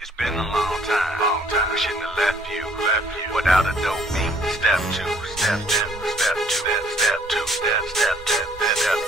It's been a long time, long time. We shouldn't have left you, left you without a dope beat. Step two, step two, step two, step, step two, step, step, step, step, step.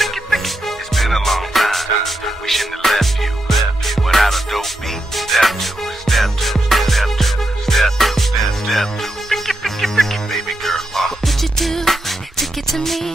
Think it, think it. It's been a long time. We shouldn't have left you, left you without a dope beat. Step two, step two, step two, step two, step, step two. Think it, think it, think it, baby girl. Uh. What would you do to get to me?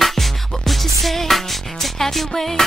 What would you say to have your way?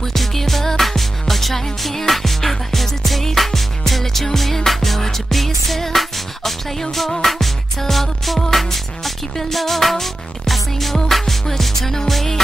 Would you give up or try again? If I hesitate to let you in, know would you be yourself or play a role? Tell all the boys I'll keep it low. If I say no, would you turn away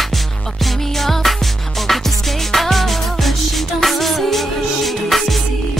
or play me off? Or would you stay? Oh, first you don't succeed.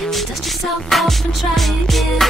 Then dust yourself off and try again.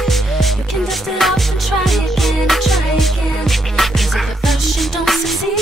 You can dust it off and try again try again. Cause if you don't succeed,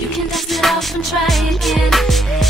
you can dust it off and try again.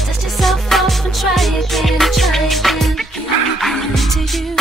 Dust yourself off and try again try again. I'm into you,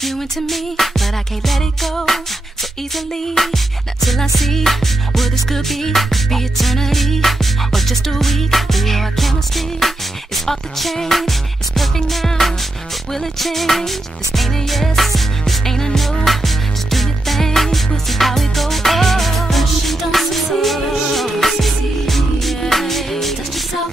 you into me, but I can't let it go so easily. Not till I see what this could be. Could be eternity or just a week. We know our chemistry is off the chain. It's perfect now, but will it change? This ain't a yes, this ain't a no. See how it goes. Oh,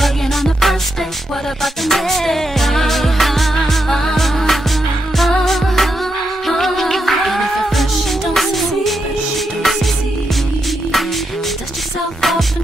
Bugging on the first day. What about the next day?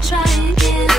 Try again.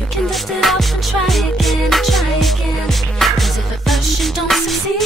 You can dust it off and try again try again. Cause if at first you don't succeed,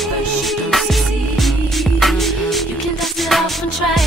you can dust it off and try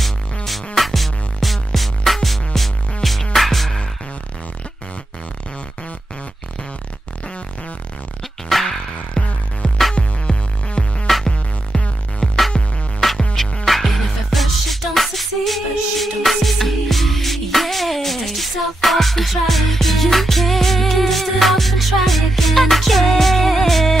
try again. You can, dust it off and try again. Again.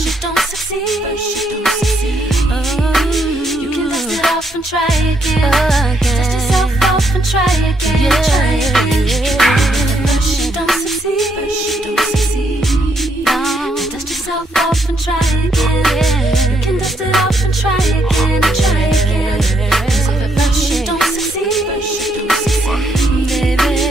you oh, you can dust it off and try again. Dust yourself off and try again. Try again. And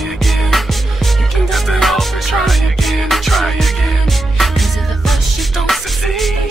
You can dust it off and try again. Try again. 'Cause if first don't succeed,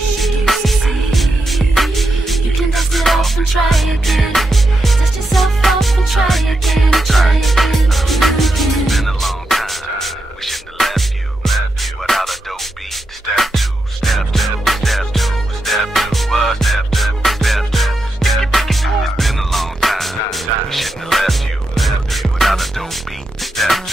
you can dust it off and try again.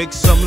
tricks. Some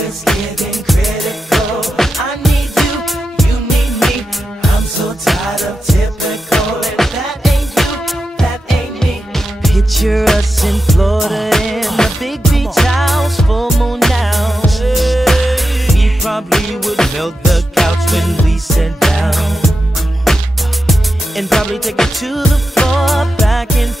and probably take it to the floor back and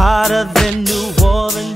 hotter than New Orleans.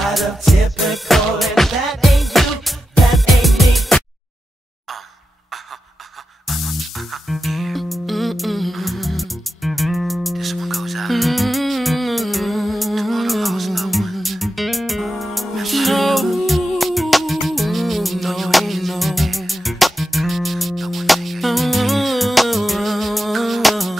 Not a typical, and that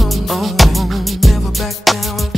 on. Never back down.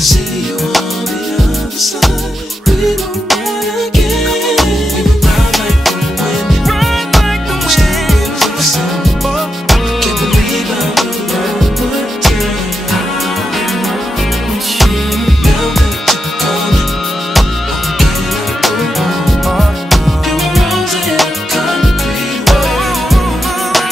See you on the other side. We don't.